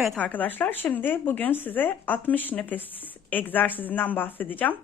Evet arkadaşlar şimdi bugün size 60 nefes egzersizinden bahsedeceğim.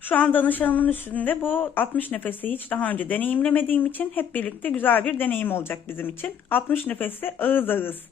Şu an danışanımın üstünde bu 60 nefesi hiç daha önce deneyimlemediğim için hep birlikte güzel bir deneyim olacak bizim için. 60 nefesi ağız ağız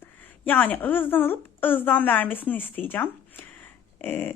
yani ağızdan alıp ağızdan vermesini isteyeceğim. Ee,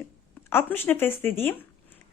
60 nefes dediğim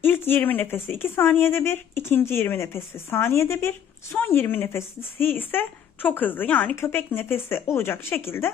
ilk 20 nefesi 2 saniyede bir, ikinci 20 nefesi saniyede bir, son 20 nefesi ise çok hızlı yani köpek nefesi olacak şekilde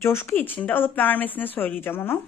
coşku içinde alıp vermesini söyleyeceğim ona.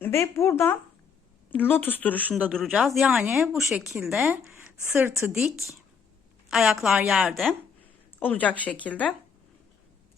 Ve burada lotus duruşunda duracağız. Yani bu şekilde sırtı dik, ayaklar yerde olacak şekilde.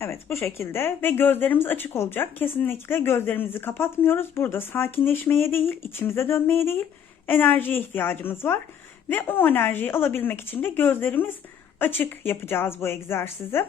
Evet bu şekilde ve gözlerimiz açık olacak. Kesinlikle gözlerimizi kapatmıyoruz. Burada sakinleşmeye değil, içimize dönmeye değil, enerjiye ihtiyacımız var. Ve o enerjiyi alabilmek için de gözlerimiz açık yapacağız bu egzersizi.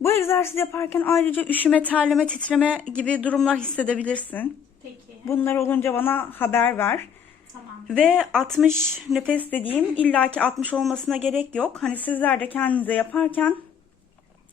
Bu egzersiz yaparken ayrıca üşüme, terleme, titreme gibi durumlar hissedebilirsin. Peki. Bunlar olunca bana haber ver. Tamam. Ve 60 nefes dediğim illaki 60 olmasına gerek yok. Hani sizler de kendinize yaparken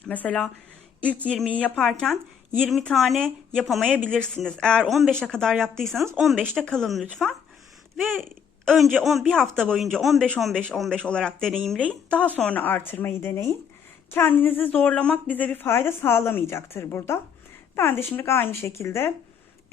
mesela ilk 20'yi yaparken 20 tane yapamayabilirsiniz. Eğer 15'e kadar yaptıysanız 15'te kalın lütfen. Ve önce 10 bir hafta boyunca 15 15 15 olarak deneyimleyin. Daha sonra artırmayı deneyin. Kendinizi zorlamak bize bir fayda sağlamayacaktır burada. Ben de şimdi aynı şekilde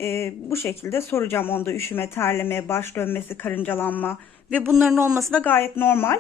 e, bu şekilde soracağım onda üşüme, terleme, baş dönmesi, karıncalanma ve bunların olması da gayet normal.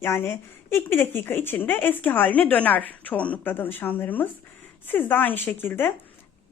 Yani ilk bir dakika içinde eski haline döner çoğunlukla danışanlarımız. Siz de aynı şekilde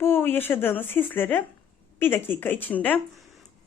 bu yaşadığınız hisleri bir dakika içinde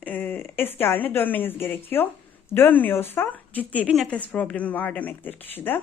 e, eski haline dönmeniz gerekiyor. Dönmüyorsa ciddi bir nefes problemi var demektir kişide.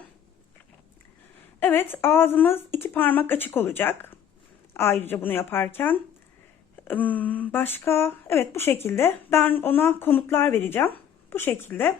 Evet ağzımız iki parmak açık olacak. Ayrıca bunu yaparken. Hmm, Başka evet bu şekilde ben ona komutlar vereceğim. Bu şekilde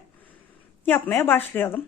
yapmaya başlayalım.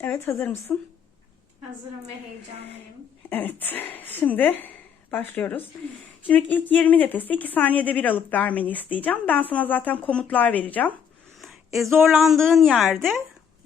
Evet hazır mısın? Hazırım ve heyecanlıyım. Evet şimdi başlıyoruz. Şimdi ilk 20 nefesi 2 saniyede bir alıp vermeni isteyeceğim. Ben sana zaten komutlar vereceğim. E, zorlandığın yerde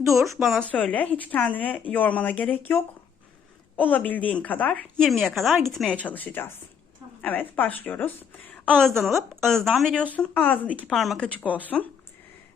dur bana söyle. Hiç kendini yormana gerek yok. Olabildiğin kadar 20'ye kadar gitmeye çalışacağız. Tamam. Evet başlıyoruz. Ağızdan alıp ağızdan veriyorsun. Ağzın iki parmak açık olsun.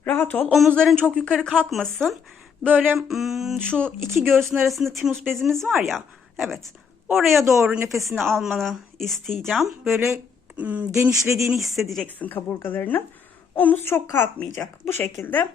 Rahat ol. Omuzların çok yukarı kalkmasın. Böyle hmm, şu iki göğsün arasında timus bezimiz var ya. Evet. Oraya doğru nefesini almanı isteyeceğim. Böyle hmm, genişlediğini hissedeceksin kaburgalarının. Omuz çok kalkmayacak. Bu şekilde.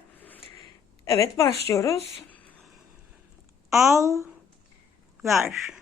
Evet başlıyoruz. Al, ver.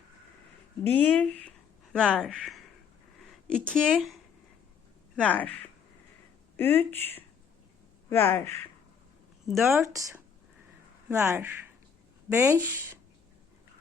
Bir, ver. 2 ver. 3 ver. 4 ver. 5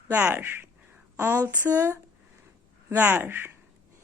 ver. 6 ver.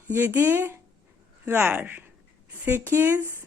7 ver. 8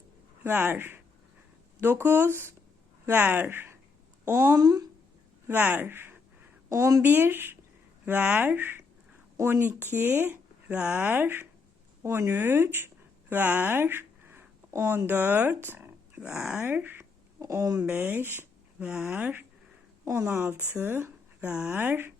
ver. 9 ver. 10 ver. 11 ver. 12 ver. 13 ver. 14 ver. 15 ver. 16 ver.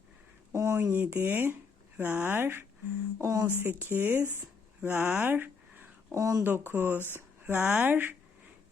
17 ver. 18 ver. 19 ver.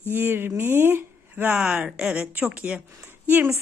20 ver. Evet çok iyi. 20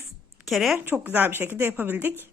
kere çok güzel bir şekilde yapabildik.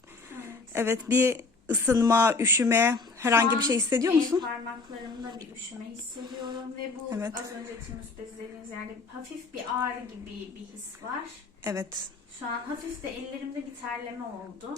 Evet bir ısınma, üşüme herhangi bir şey hissediyor musun? parmaklarımda bir üşüme hissediyorum ve bu Evet. az önce bezi dediğiniz yerde hafif bir ağrı gibi bir his var. Evet. Şu an hafif de ellerimde bir terleme oldu.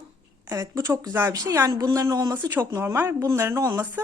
Evet bu çok güzel bir şey. Yani bunların olması çok normal. Bunların olması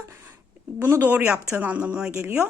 bunu doğru yaptığın anlamına geliyor.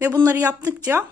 Ve bunları yaptıkça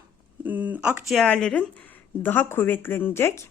ım, akciğerlerin daha kuvvetlenecek.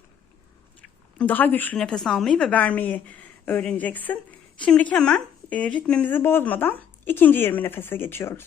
Daha güçlü nefes almayı ve vermeyi öğreneceksin. Şimdi hemen e, ritmimizi bozmadan ikinci 20 nefese geçiyoruz.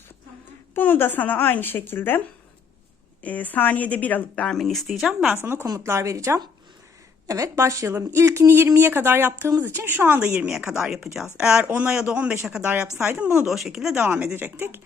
Bunu da sana aynı şekilde e, saniyede bir alıp vermeni isteyeceğim. Ben sana komutlar vereceğim. Evet başlayalım. İlkini 20'ye kadar yaptığımız için şu anda 20'ye kadar yapacağız. Eğer 10'a ya da 15'e kadar yapsaydım bunu da o şekilde devam edecektik.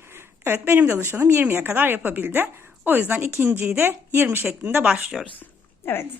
Evet benim danışanım 20'ye kadar yapabildi. O yüzden ikinciyi de 20 şeklinde başlıyoruz. Evet.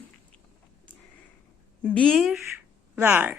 1 ver.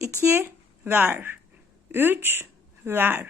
2 ver. 3 ver.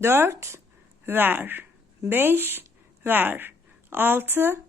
4 ver. 5 ver. 6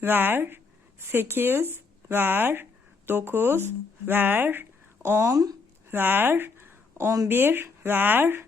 ver. 7 ver. 8 ver. 9 ver. 10 ver. 11 ver.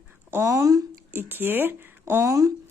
12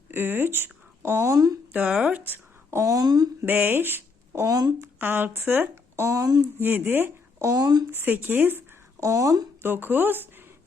13 14 15 16 17 18 19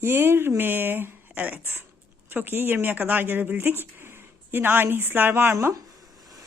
20 Evet. Çok iyi. 20'ye kadar gelebildik. Yine aynı hisler var mı?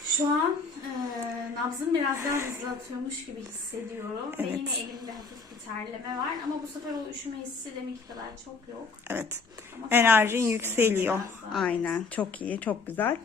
Şu an e, nabzım biraz daha hızlı atıyormuş gibi hissediyorum. Ve Evet. yine elimde hafif bir terleme var. Ama bu sefer o üşüme hissi deminki kadar çok yok. Evet. Ama Enerjin farklı yükseliyor. Aynen. Çok iyi. Çok güzel.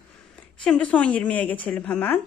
Şimdi son 20'ye geçelim hemen.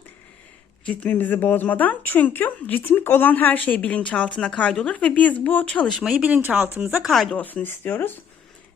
Ritmimizi bozmadan. Çünkü ritmik olan her şey bilinçaltına kaydolur ve biz bu çalışmayı bilinçaltımıza kaydolsun istiyoruz.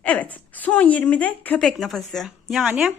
Evet. Son 20'de köpek nefesi. Yani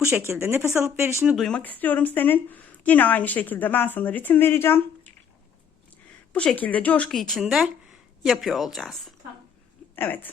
bu şekilde nefes alıp verişini duymak istiyorum senin. Yine aynı şekilde ben sana ritim vereceğim. Bu şekilde coşku içinde yapıyor olacağız. Tamam. Evet.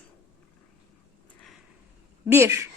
1,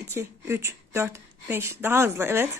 2, 3, 4, 5. Daha hızlı. Evet.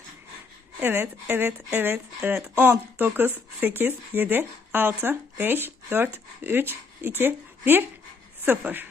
Evet, evet, evet, evet. 10, 9, 8, 7, 6, 5, 4, 3, 2, 1, 0.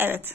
Evet.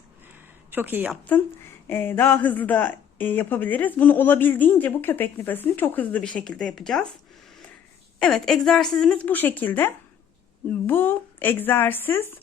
Çok iyi yaptın. Ee, daha hızlı da e, yapabiliriz. Bunu olabildiğince bu köpek nefesini çok hızlı bir şekilde yapacağız. Evet, egzersizimiz bu şekilde. Bu egzersiz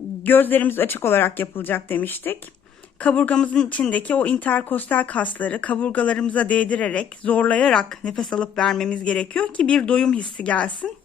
gözlerimiz açık olarak yapılacak demiştik. Kaburgamızın içindeki o interkostal kasları kaburgalarımıza değdirerek, zorlayarak nefes alıp vermemiz gerekiyor ki bir doyum hissi gelsin.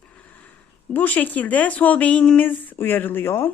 Bu şekilde sol beynimiz uyarılıyor.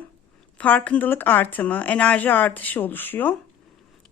Farkındalık artımı, enerji artışı oluşuyor.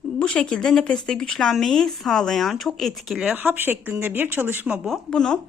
Bu şekilde nefeste güçlenmeyi sağlayan çok etkili hap şeklinde bir çalışma bu. Bunu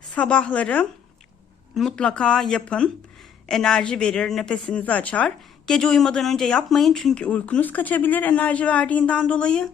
sabahları mutlaka yapın. Enerji verir, nefesinizi açar. Gece uyumadan önce yapmayın çünkü uykunuz kaçabilir enerji verdiğinden dolayı.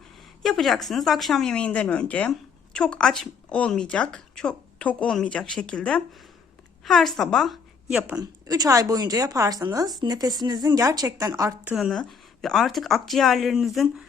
Yapacaksınız akşam yemeğinden önce. Çok aç olmayacak, çok tok olmayacak şekilde her sabah yapın. 3 ay boyunca yaparsanız nefesinizin gerçekten arttığını ve artık akciğerlerinizin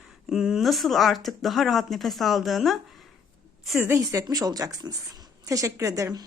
nasıl artık daha rahat nefes aldığını siz de hissetmiş olacaksınız. Teşekkür ederim.